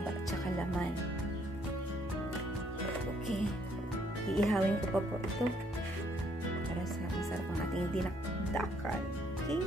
taba tsaka laman. Okay. Iihawin ko pa po ito para sa masarap ang ating dinakdakan. Okay?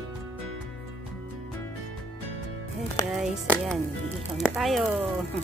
Hey guys, ayan, iihaw na tayo.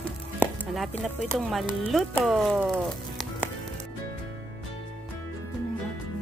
Malapit na po itong maluto. Ito na yung ating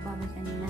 babay kanina.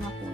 Na po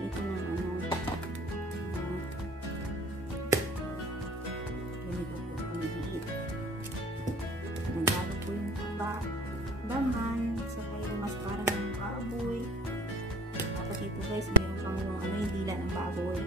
ito guys, mayroon pang yung ano yung dila ng baboy.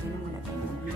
Ano wala tayong hindi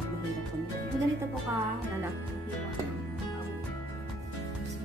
mahirap po nila. Yung ganito po ka, lalaki po ng baboy.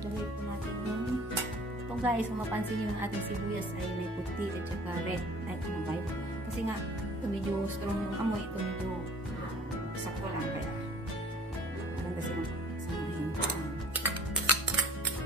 Lagay po natin yung ito guys, kung mapansin yung ating sibuyas ay may puti at saka red. Ay, ano ba yun? Kasi nga, ito medyo strong yung amoy. Ito medyo sakto lang kaya maganda silang samahin.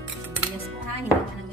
Sibuyas po ha, hindi ka na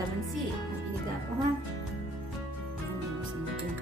kalamansi. Ang iliga po ha. Ayan, gusto natin.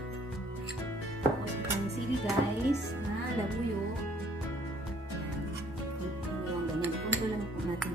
Tapos itong sili guys, na labuyo. Ayan. Kung ano ganyan. Kunto lang po natin.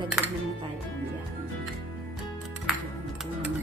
Dagdag naman tayo. Hindi ako. Medyo ano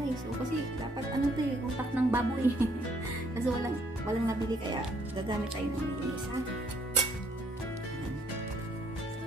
guys. O kasi dapat ano to eh, utak ng baboy. kasi walang, walang nabili kaya gagamit tayo ng mayonnaise ha.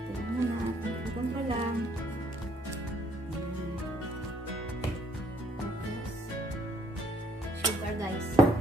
Ito muna. Pagkutom pa lang. Ayan. Sugar guys.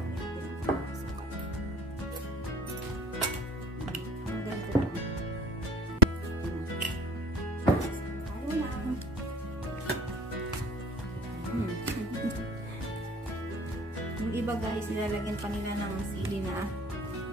Guys, nilalagyan pa nila ng sili na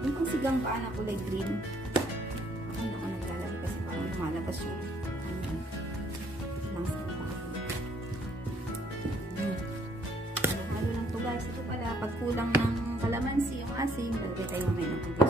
yung pang sigang pa na kulay green. Ako hindi ako naglalagay kasi parang lumalabas yung langsa ng. Halo-halo lang to guys. Ito pala, pag kulang ng kalamansi, yung asin, lalagay tayo mamaya ng kunti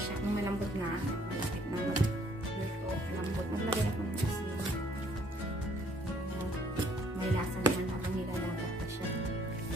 siya, nung malambot na, malapit na mag dito, malambot, naglagay ako ng asin. May lasa naman habang nilalagat pa siya. Guys.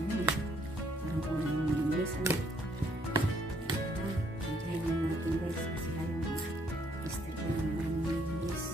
Mm. Parang kulang ng English. Ano? Antayin lang natin guys kasi na. Mistake na naman ng English.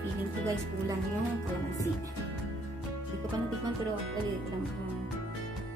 Feeling ko guys, kulang yung kalamansi. Hindi ko pa natikman pero ali, alam ko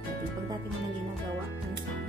dati. Pag dati mo nang ginagawa, minsan.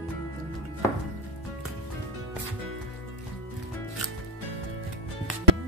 Ano mo.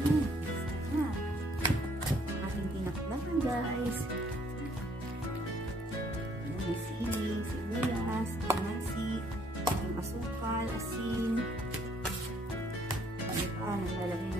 Ayan, sarap. Ang ating tinakdakan guys. Ayan, sili, yung asukal, asin. Ano pa, naglalagay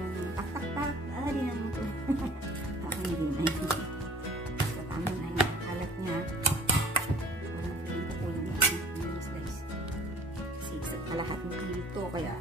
ito, kaya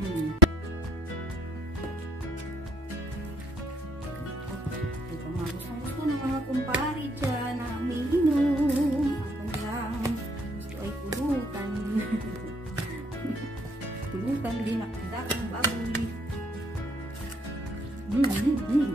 hmm. Ito mga gusto gusto ng mga kumpari dyan na umiinom. Ako lang. Gusto ay pulutan. pulutan din nakada ng baboy. Mm, mm, mm.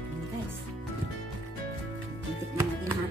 Ayan, guys. Tikman natin ha.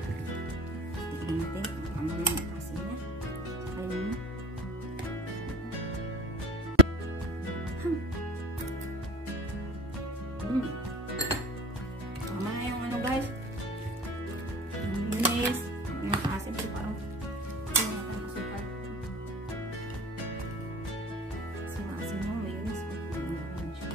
Tikman natin na yung asin niya. Saka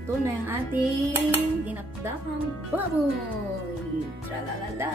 Ito na yung ating dinakdakang baboy. Tralalala!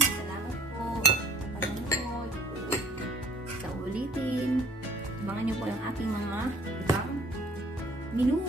Salamat po sa panonood. Sa ulitin. Abangan nyo po yung ating mga ibang menu.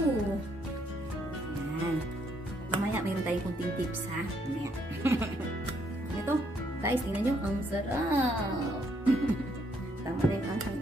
Ayan. Mamaya mayroon tayong kunting tips ha. Mamaya. Ito. Guys, tingnan nyo. Ang sarap. Tama na yung aking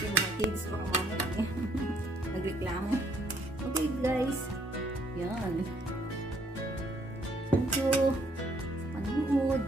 mga kids. Baka mamaya. Nagreklamo. Okay guys. Yan. Thank you. Sa panonood.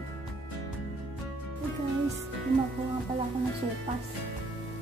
Okay guys. Gumagawa pala ako ng sopas.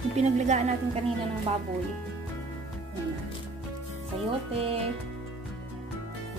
Yung pinaglagaan natin kanina ng baboy. Yan. Sayote.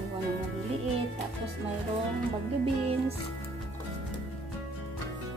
Iwan ng maliliit. Tapos mayroong bagyo beans.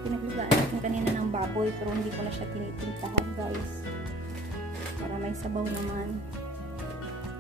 Pinaglagaan natin kanina ng baboy. Pero hindi ko na siya tinitintahan guys. Para may sabaw naman.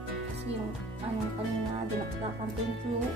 Kasi yung ano kanina dinakdakan ko yung tuyo.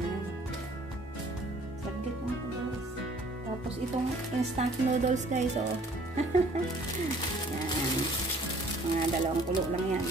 Ayan. Saglit lang ito. Tapos itong instant noodles guys oh. yan. Mga dalawang kulo lang yan.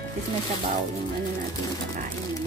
At least may sabaw yung ano natin yung kakain mamaya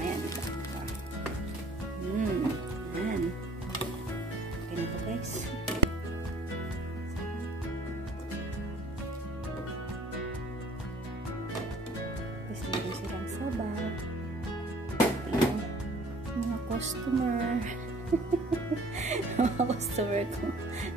customer. mga customer ko.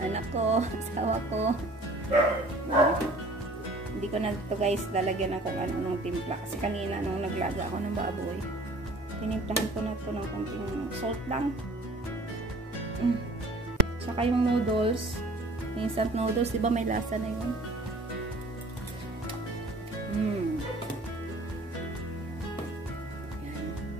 Anak ko, asawa ko. Hindi ko na ito guys lalagyan ako ano ng timpla. Kasi kanina nung naglaga ako ng baboy, tinimplahan ko na ito ng konting salt lang. Mm. Saka yung noodles, instant noodles, di may lasa na yun?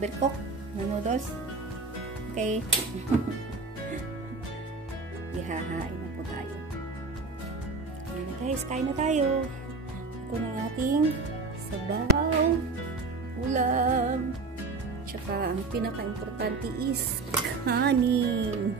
Overcook na noodles. Okay. Ihahain na po tayo. Ayan na guys, kain na tayo. Ito na ating sabaw, ulam, tsaka ang pinaka-importante is kanin.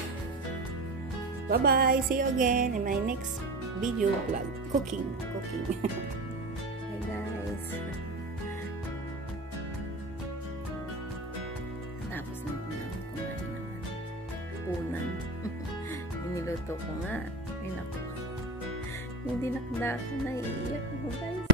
Bye-bye! See you again in my next video vlog. Cooking. Cooking. Hi guys. Punan. yung niluto ko nga. Ay naku. Yung dinakda ko, naiiyak ako guys.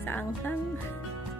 sa anghang.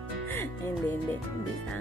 hindi, hindi. Hindi sa.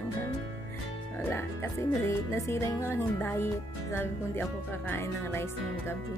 Wala. Kasi nasi, nasira yung aking diet. Sabi ko hindi ako kakain ng rice ngayong gabi.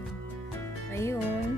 Ayun.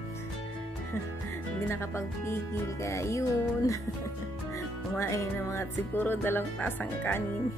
hindi nakapagpigil. Kaya yun. Kumain ng mga siguro dalawang tasang kanin.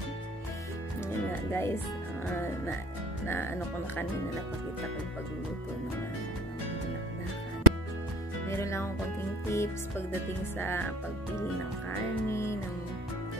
Yun nga guys. Uh, na, na ano ko na kanina napakita ko yung pagluluto ng dinakdakan. Meron lang akong konting tips pagdating sa pagpili ng karne, ng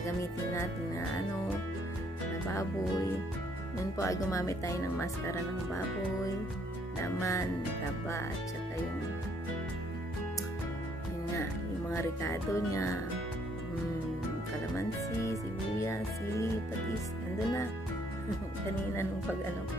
gagamitin natin na ano, na baboy. Yun po ay gumamit tayo ng maskara ng baboy, laman, taba, at saka yung yun nga, yung mga ricado niya, hmm, kalamansi, sibuyas, sili, patis, andun na. kanina nung pag ano ko.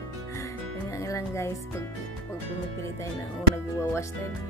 Kanya lang guys, pag, pag pumipili tayo ng, o nag-wawash tayo ng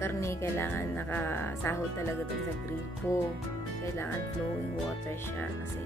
karne, kailangan nakasahod talaga ito sa gripo. Kailangan flowing water siya kasi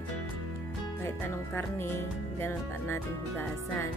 kahit anong karne, ganun natin hugasan.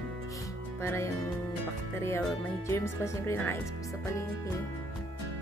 Para yung bacteria or may germs pa siyempre naka-expose sa palengke.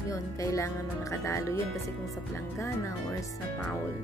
Yun, kailangan na nakadalo yun. Kasi kung sa planggana or sa foul,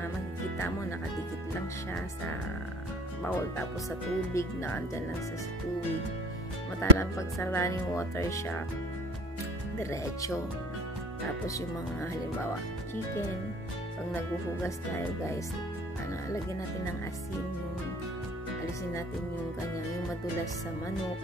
uh, makikita mo nakadikit lang siya sa bowl tapos sa tubig na andyan lang sa, sa tubig. Matalang pag sa running water siya diretso. Tapos yung mga halimbawa chicken pag naguhugas tayo guys ano, alagyan natin ng asin yung alisin natin yung kanyang yung madulas sa manok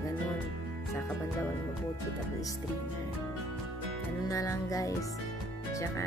ganun sa kabandawan mabuti tapos strainer ganun na lang guys Tsaka,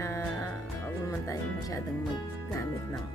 huwag naman tayo masyadong maggamit ng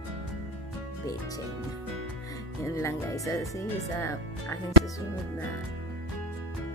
pechen. Yan lang guys. Kasi sa aking susunod na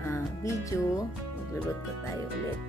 uh, video, magluluto tayo ulit.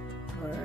or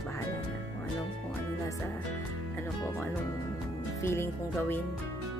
bahala na kung anong kung ano nasa ano ko kung anong feeling kong gawin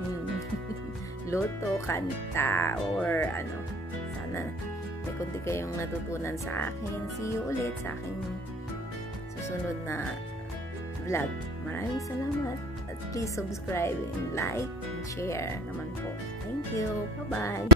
hmm. luto, kanta or ano sana may kunti kayong natutunan sa akin. See you ulit sa aking susunod na vlog. Maraming salamat. At please subscribe and like and share naman po. Thank you. Bye bye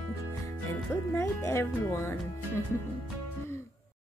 and good night everyone